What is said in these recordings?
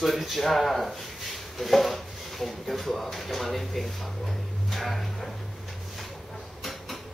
สวัสดีจ้าสวัสดีครับผมเจ้าสัวจะมาเล่นเพลงฝากไว้อ่า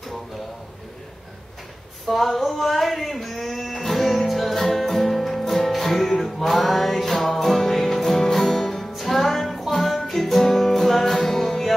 พร้อมแล้วฝากเอาไว้ในมือเธอคือดอกไม้ช่อหนึ่งทนความคิดถึงและห่วงใย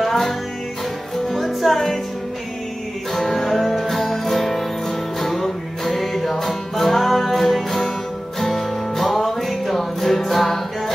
หัวใจที่มีเธอรวมอยู่ในดอกไม้มองให้ก่อนเดินจากกัน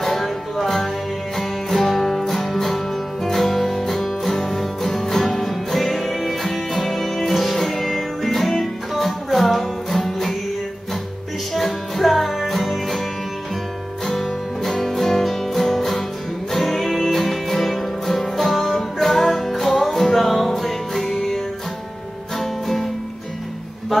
ไป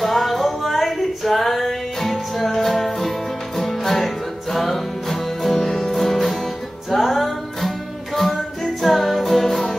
ฝากเอาไว้ในใจเธอ ให้เธอจำจำคนที่เธอเคย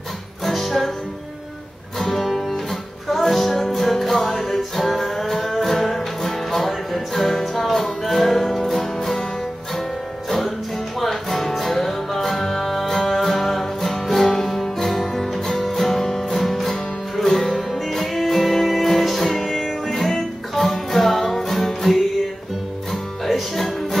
ไปเช่นไร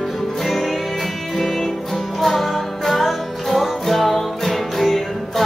พรุ่งนี้ความรักของเราไม่เปลี่ยนไป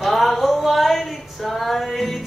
ฝากเอาไว้ในใจ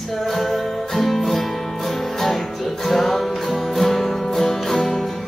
เธอ ให้จดจำ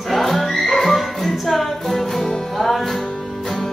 จำคนที่เธอเคยผูกพัน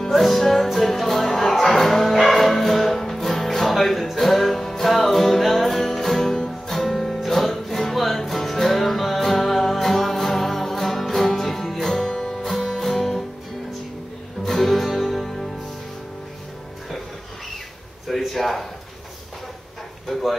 เพราะฉันจะคอยแต่เธอคอยแต่เธอ สวัสดีจ้าบ๊า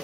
ย